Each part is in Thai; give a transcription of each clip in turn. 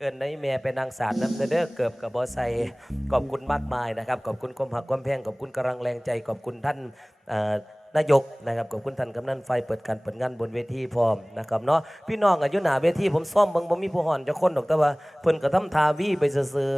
เอินในแม่เป็นนางสารน้ำเด้อเกือบกับบอไซขอบคุณมากมายนะครับ ขอบคุณความหักความแพงขอบคุณกำลังแรงใจ ขอบคุณท่านนายกนะครับขอบคุณท่านกำนันไฟเปิดการเปิดงานบนเวทีพร้อมนะครับเนาะพี่น้องอายุหนาเวทีผมซ่อมเบังบ่มีผู้ห่อนจะคนดอกแต่ว่าเพิ่นก็ทำทาวีไปซื่อ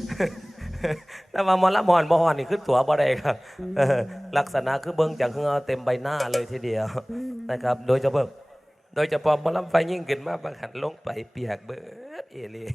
ๆแต่ว่ามอละมอนบ่ห่อนนี่คือตัวบ่ได้ครับลักษณะคือเบิ่งจากเหงือเต็มใบหน้าเลยทีเดียวนะครับ โดยเฉพาะ โดยเฉพาะมอลำไฟยิ่งขึ้นมาบางหันลงไปเปียกเบิดเอเลย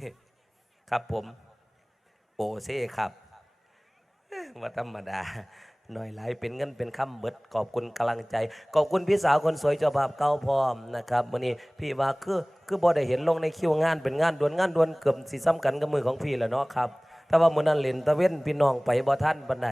ครับผม โอเซ่ครับว่าธรรมดาหน่อยหลายเป็นเงินเป็นคำเบิดขอบคุณกำลังใจ ขอบคุณพี่สาวคนสวยเจ้าภาพเก้าพร้อมนะครับวันนี้พี่ว่าคือคือบ่ได้เห็นลงในคิวงานเป็นงานด่วนงานด่วนเกือบสิซ้ำกันกับมือของพี่แล้วเนาะครับ แต่ว่ามือนั้นเล่นตะเว้นพี่น้องไปบ่ทันบันได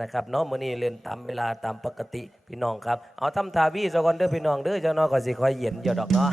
นะครับเนาะมื้อนี้เล่นตามเวลาตามปกติพี่น้องครับ เอาทำทาวีซะก่อนเด้อพี่น้องเด้อเจ้าน้อยก็สิคอยเย็นอยู่ดอกเนาะ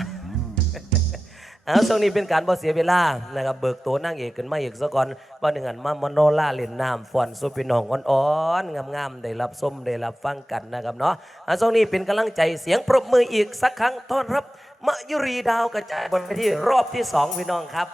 เอาช่วงนี้เป็นการบ่เสียเวลานะครับเบิกตัวนางเอกขึ้นมาอีกซะก่อนว่าหนึ่งอันมามโนล่าเล่นน้ำฟอนสุพี่น้องอ่อนๆงามๆได้รับส้มได้รับฟังกันนะครับเนาะเอาช่วงนี้เป็นกำลังใจเสียงปรบมืออีกสักครั้งต้อนรับมะยุรีดาวกระจายบนเวทีรอบที่สองพี่น้องครับ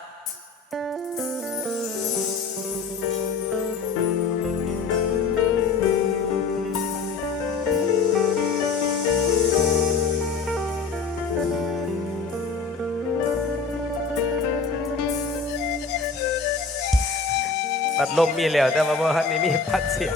ปัดลมมีแล้วแต่ว่าบ่ทันได้มีพัดเสียง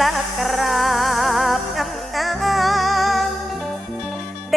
ละกราบงามงามเด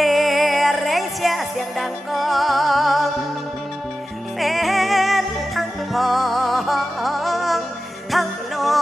แรงเชียเสียงดังกอง พ้องทั้งน้อ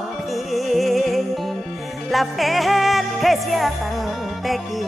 งพี่ละแฟนเคยเชียตั้งแต่กี่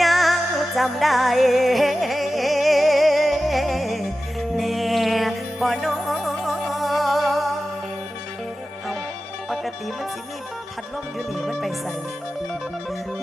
ยังจำได้แน่บ่น้องเอาปกติมันสิมีพัดลมอยู่นี่มันไปใส่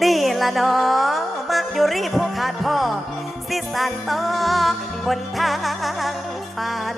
นี่ละเนาะมาอยู่รีผู้ขาดพ่อสิสันต่อบนทาง ฝัน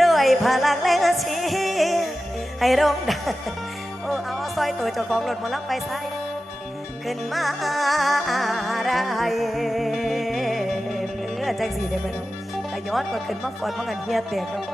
ด้วยพลังแรงเชียร์ให้ร้องด้โอ้เอาซอยตัวเจ้าของรถหมอลักไปใส่ขึ้นมาได้เออจังสีได้ไหมเนาะแต่ย้อนกว่าขึ้นมาฟอนมากันเฮียเตียกแล้ว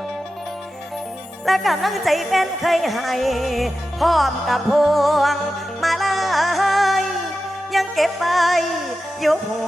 และกำลังใจเป็นเคยให้พร้อมกับพวงมาลายยังเก็บไปอยู่หั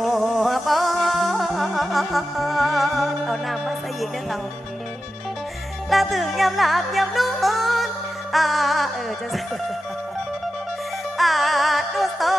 วบอ อีกเด้เราล้วตื่นยามหลับยามนอนอ่าเออจะอาดูสอ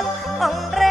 นของแร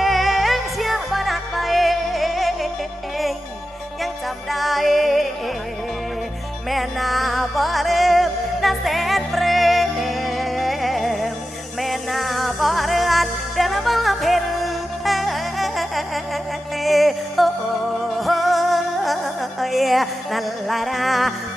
งเชื่อบนัดไป ยังจำได้ แม่นาบ่เริ่มน่าแสนเปรมแม่นาบ่เรือนเดือนละบ่เพ็ญโอ้ ยนั่นละนะ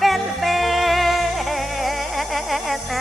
เป็นแฟนน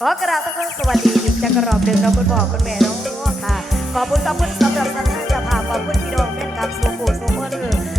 ขอกราบทักทายสวัสดีอีกจักรอบหนึ่งเราคุณพ่อคุณแม่น้องค่ะ ขอบคุณขอบคุณสำหรับท่านจ้าภาขอบคุณพี่น้องแฟนคลับสุขุสุขคน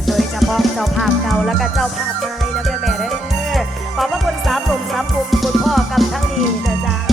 โดยเฉพาะเจ้าภาพเก่าแล้วก็เจ้าภาพใหม่นะแม่แม่เด้อขอบพระคุณสามหนุ่มสามกลุ่มคุณพ่อกับทั้งนี้นะจ๊ะ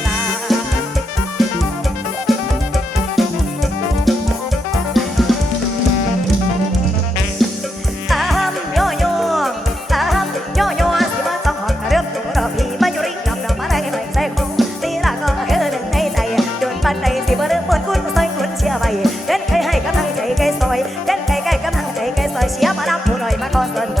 านใดสิบ่เริ่มหมดคุณซอยคุณเชียร์ไว้เดินใครให้กำลังใจใครซอยเดินใครใกลกำลังใจใครซอยเชียร์มารับผู้หน่อยมาขอส่วน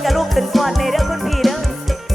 อันขันมวนกับลูกขึ้นฟอนในเด้อคุณพี่เด้อ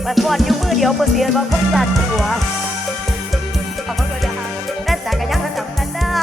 มาฟอนอยู่มือเดียวเพื่อเสียบาคนจัดหัวเอาเขาก็ได้แม่จากกันยังทำกันได้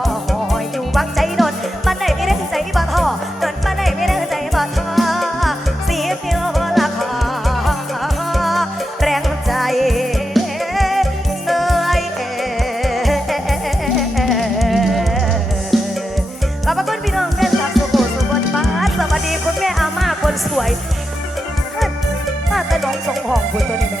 คุณตัวนี้แม่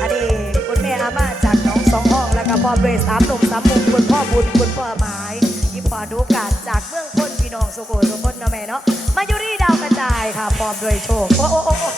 อันนี้คุณแม่อาม่าจากน้องสองห้องแล้วก็พร้อมด้วยสามหนุ่มสามมุมคุณพ่อบุญคุณพ่อไม้ที่พอดูการจากเมืองพ้นพี่น้องสุโขสุพนเนะแม่เนาะมายุรีดาวกระจายค่ะพร้อมด้วยโชคโอ้โอ้โอ้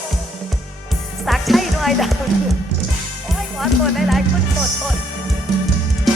สักดิ์ชัยหน่อยดาวโอ้ยขอโทษหลายๆคนโทษโทษ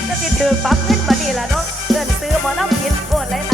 จะติดถือปั๊บขึ้นมานี่ละเนาะเดินซื้อหมอน้ำกินโทษหลาย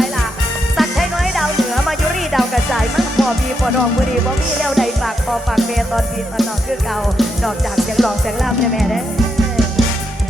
าวเหนือมายุรีดาวกระจายมั่งพอมีพอดองมือดีบ่มีแล้วใดปากคอปากเมตอนพีตอนนอนคือเก่านอกจากเสียงร้องเสียงรำเนี่ยแม่เด้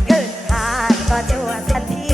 ขึ้นหานก็จวดทันที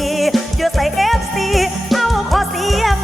อยู่ใส่เอฟซีเอาขอเสียง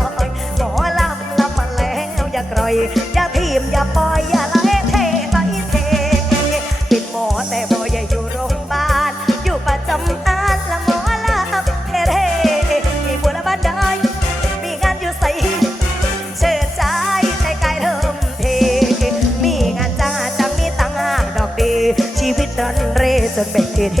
จนเป็นเทเท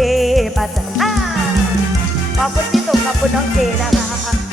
ประจำอ่าขอบคุณพี่ตุ่มขอบคุณน้องเจนะคะ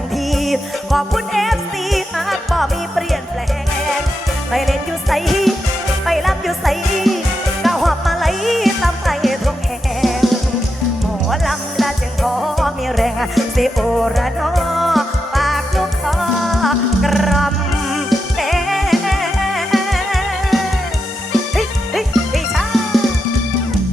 นที ขอบคุณเอฟซีหากบ่มีเปลี่ยนแปลง ไปเล่นอยู่ใสไปรับอยู่ใสก็หอบมาไหลตามไปทุกแหงหมอลำละจึงขอมีแรงสิโอระน้อง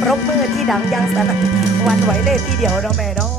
ปรบมือที่ดังยังสนั่นวันไหวเลยทีเดียวเนาะแม่เนาะ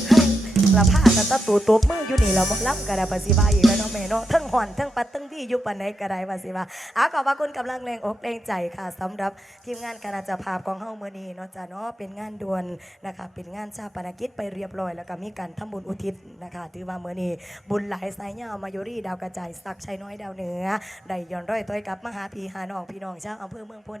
เฮ้ยละผ้ากันตะตูตัวมืออยู่นี่เราล้ำกระดาปฏิบาอีกแล้วเนาะแม่เนาะทั้งหอนทั้งปัดทั้งพี่ยู่ปันไหนกระไดปฏิบาอะขอบพระคุณกำลังแรงอกแรงใจค่ะสำหรับทีมงานการจะภาพของเฮาเมื่อนี้เนาะจ้ะเนาะเป็นงานด่วนนะคะเป็นงานชาปนกิจไปเรียบร้อย แล้วก็มีการทำบุญอุทิศนะคะถือว่าเมื่อนี้บุญหลายสายยามายุรีดาวกระจายสักชัยน้อยดาวเหนือได้ย้อนร้อยต้อยกับมหาพีหานองพี่น้องชาวอำเภอเมืองพล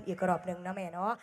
อีกรอบหนึ่งนะแม่เนาะ